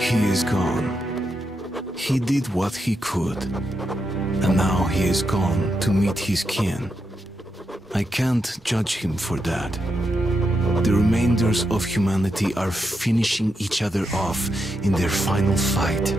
He is gone. He did what he could. And now he is gone to meet his kin. I can't judge him for that. The remainders of humanity are finishing each other off in their final fight.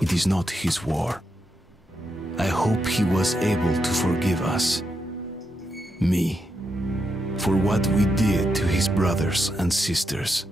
It is not his war. I hope he was able to forgive us. Me. For what we did to his brothers and sisters.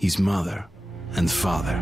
His mother and father.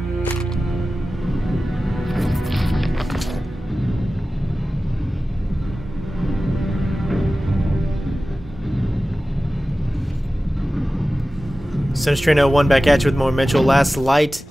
CenterStrain 01 back at you with more Metro Last Light.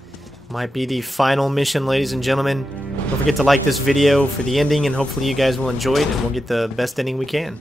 Might be the final mission, ladies and gentlemen. Don't forget to like this video for the ending, and hopefully you guys will enjoy it, and we'll get the best ending we can.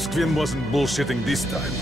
Moskvin wasn't bullshitting this time.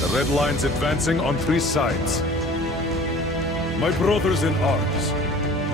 The Red Line's advancing on three sides. My brothers in arms,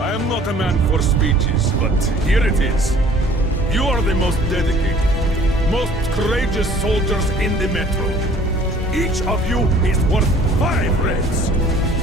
I am not a man for speeches, but here it is. You are the most dedicated, most courageous soldiers in the Metro. Each of you is worth five Reds.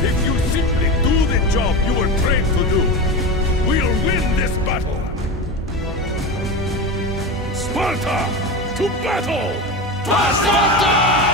If you simply do the job you were trained to do, we'll win this battle. Sparta! To battle! Sparta!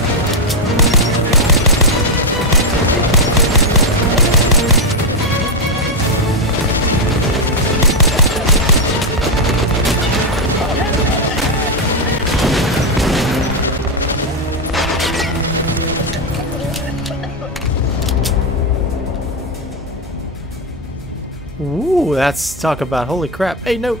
Ooh, that's talk about holy crap. Hey, no.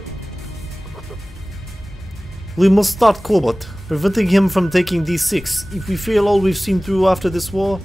We must start Korbut, preventing him from taking D6. If we fail all we've seen through after this war,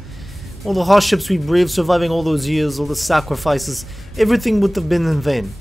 all the hardships we braved surviving all those years, all the sacrifices, everything would have been in vain.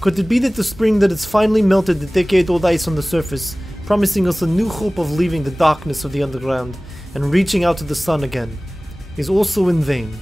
Could it be that the spring that has finally melted the decade-old ice on the surface, promising us a new hope of leaving the darkness of the underground and reaching out to the sun again, is also in vain?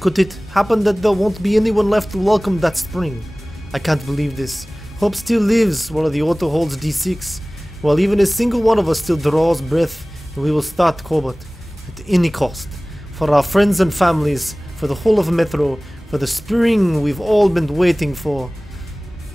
Could it happen that there won't be anyone left to welcome that spring? I can't believe this. Hope still lives while the Order holds D6, while even a single one of us still draws breath, we will start Korbut at any cost. For our friends and families, for the whole of Metro, for the spring we've all been waiting for,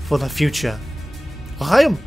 for the future. Ahayim!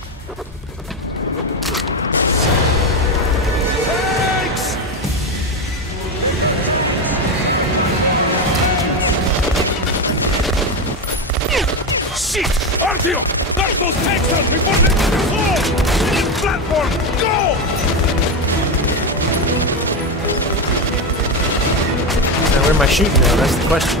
Shooting now? That's the question.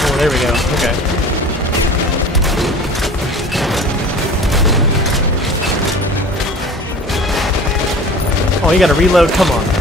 Oh, there we go. Okay. Oh, you gotta reload? Come on.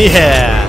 Yeah!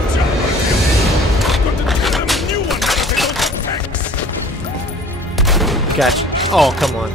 Gotcha. Oh, come on.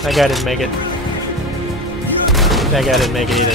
That guy didn't make it. That guy didn't make it either.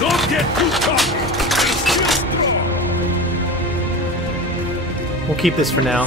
Don't get too cocky! They're still strong! We'll keep this for now.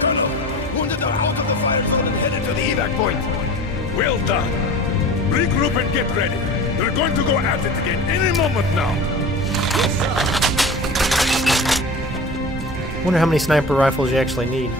Colonel, wounded are out of the fire zone and headed to the evac point. Well done! Regroup and get ready! They're going to go at it again any moment now! Wonder how many sniper rifles you actually need.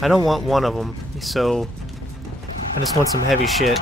I don't want one of them, so I just want some heavy shit.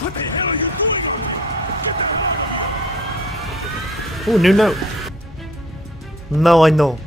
What the hell are you doing? Ooh, new note. Now I know.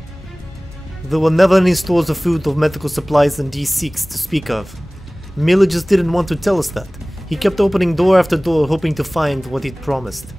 There were never any stores of food or medical supplies in D6 to speak of. Miller just didn't want to tell us that. He kept opening door after door hoping to find what he'd promised.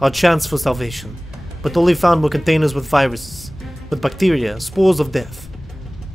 Our chance for salvation. But all he found were containers with viruses, with bacteria, spores of death.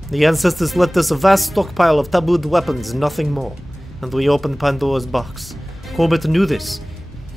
The ancestors left us a vast stockpile of tabooed weapons and nothing more, and we opened Pandora's box. Korbut knew this.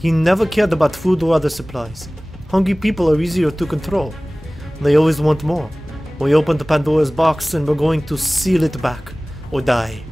He never cared about food or other supplies. Hungry people are easier to control. They always want more. We opened Pandora's box and we're going to seal it back, or die,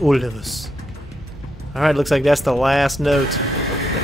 all of us. Alright, looks like that's the last note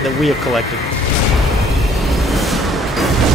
that we have collected.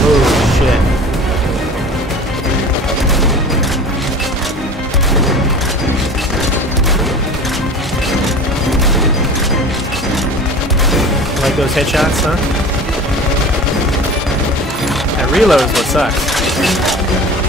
Oh shit. Like those headshots, huh? That reload is what sucks.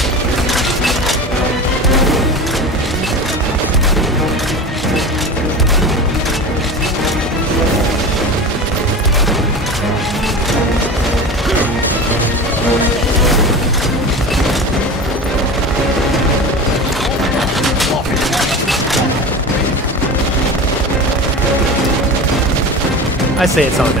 I say it's on now.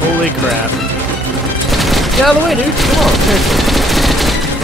Holy crap. Get out of the way, dude. Come on, seriously.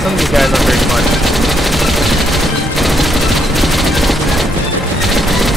Some of these guys aren't very smart.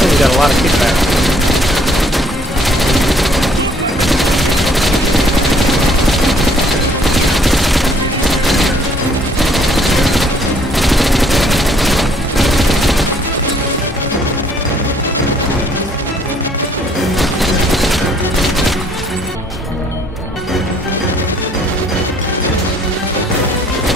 So we got a lot of kickback.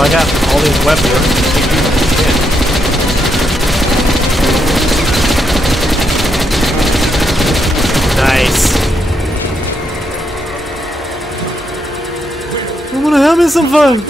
I got all these weapons, you can Nice. I wanna have me some fun.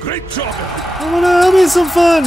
Great job! I wanna have me some fun.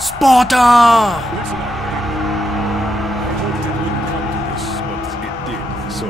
Sparta! Listen, I hoped it wouldn't come to this, but it did, so...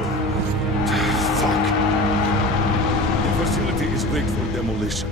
Fuck. The facility is rigged for demolition.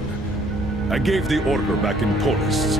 I gave the order back in Polis.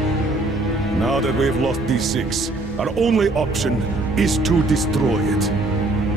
Now that we've lost D6, our only option is to destroy it.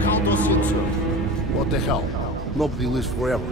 Count us in, sir. What the hell? Nobody lives forever.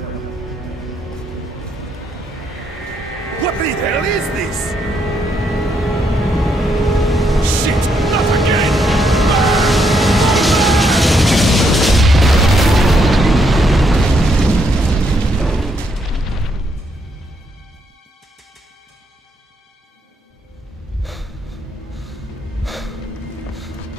What the hell is this?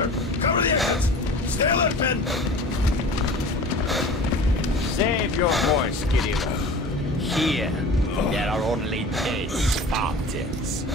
Perimeter! Cover the exits! Stay alert, men! Save your voice, Kirillov. Here, there are only dead Spartans.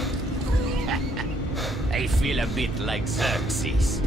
I feel a bit like Xerxes.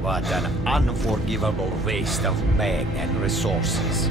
What an unforgivable waste of men and resources.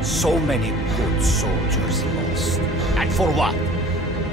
So many good soldiers lost. And for what?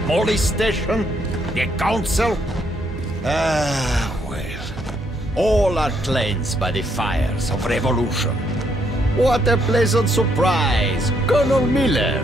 Police station? The council? Ah, well. All are cleansed by the fires of revolution. What a pleasant surprise, Colonel Miller.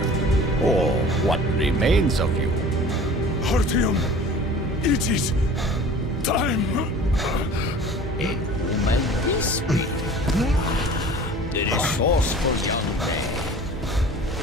Or what remains of you. Artyom, it is time. A human spirit. The resourceful young man.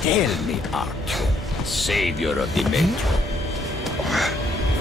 Tell me, Artyom, savior of the Metro.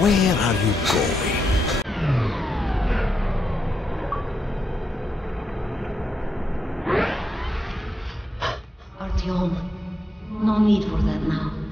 Where are you going? No need for that now.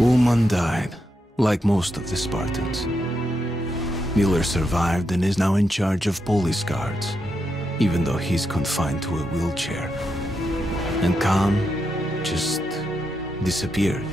Ulman died, like most of the Spartans. Miller survived and is now in charge of police guards, even though he's confined to a wheelchair. And Khan just disappeared.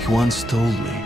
He once told me,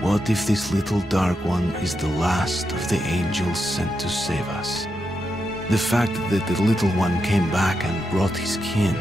what if this little dark one is the last of the angels sent to save us? The fact that the little one came back and brought his kin,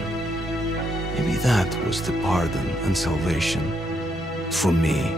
maybe that was the pardon and salvation for me,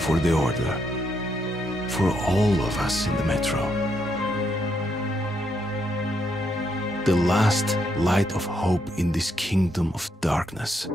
for the Order, for all of us in the Metro. The last light of hope in this kingdom of darkness.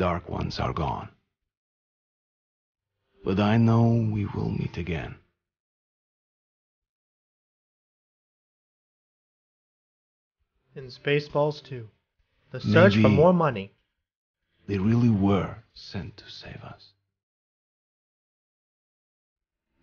Dark ones are gone. But I know we will meet again. In Spaceballs 2. The search for more money. They really were sent to save us.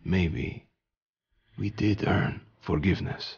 Maybe we did earn forgiveness.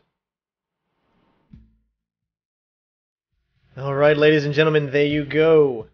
Alright, ladies and gentlemen, there you go.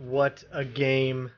What a game.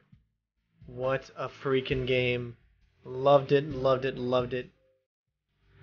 What a freaking game. Loved it, loved it, loved it.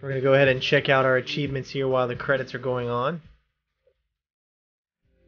We're going to go ahead and check out our achievements here while the credits are going on.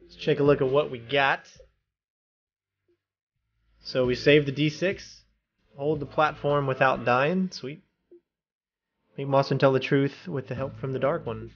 Let's take a look at what we got. So we saved the D6. Hold the platform without dying. Sweet. Make Mawson tell the truth with the help from the Dark One.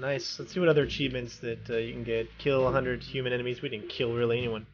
Nice. Let's see what other achievements that uh, you can get. Kill 100 human enemies. We didn't kill really anyone.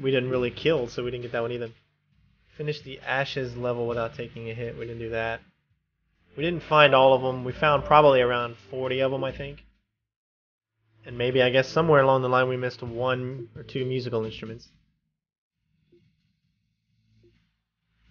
We didn't really kill, so we didn't get that one either. Finish the Ashes level without taking a hit. We didn't do that. We didn't find all of them. We found probably around 40 of them, I think. And maybe, I guess, somewhere along the line we missed one or two musical instruments.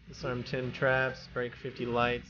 Disarm 10 traps, break 50 lights.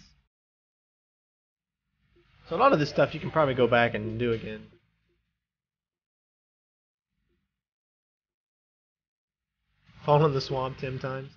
So a lot of this stuff you can probably go back and do again. Fall in the swamp 10 times.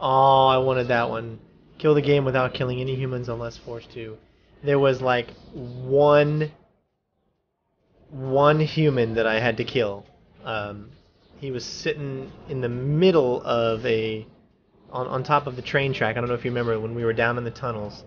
Oh, I wanted that one. Kill the game without killing any humans unless forced to. There was like one one human that I had to kill. Um, he was sitting in the middle of a on on top of the train track. I don't know if you remember when we were down in the tunnels,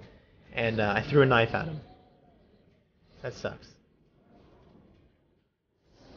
and uh, I threw a knife at him. That sucks.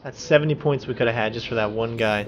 That's 70 points we could have had just for that one guy.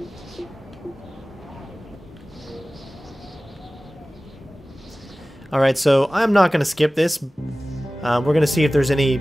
Alright, so I'm not going to skip this. Um, we're going to see if there's any,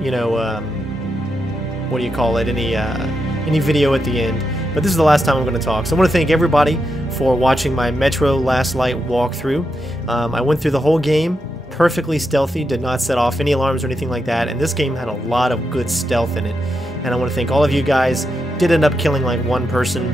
you know, um, what do you call it, any, uh, any video at the end. But this is the last time I'm going to talk. So I want to thank everybody for watching my Metro Last Light walkthrough. Um, I went through the whole game, perfectly stealthy, did not set off any alarms or anything like that, and this game had a lot of good stealth in it. And I want to thank all of you guys. Did end up killing like one person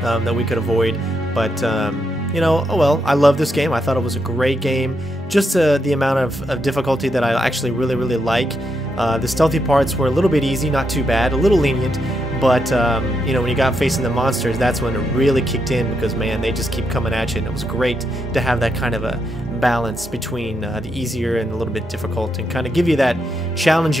um, that we could avoid, but um, you know, oh well, I love this game. I thought it was a great game. Just uh, the amount of, of, difficulty that I actually really, really like. Uh, the stealthy parts were a little bit easy, not too bad, a little lenient, but um, you know, when you got facing the monsters, that's when it really kicked in because man, they just keep coming at you, and it was great to have that kind of a balance between uh, the easier and a little bit difficult, and kind of give you that challenge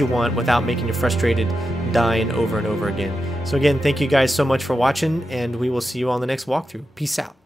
you want without making you frustrated, dying over and over again. So again, thank you guys so much for watching, and we will see you on the next walkthrough. Peace out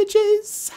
bitches.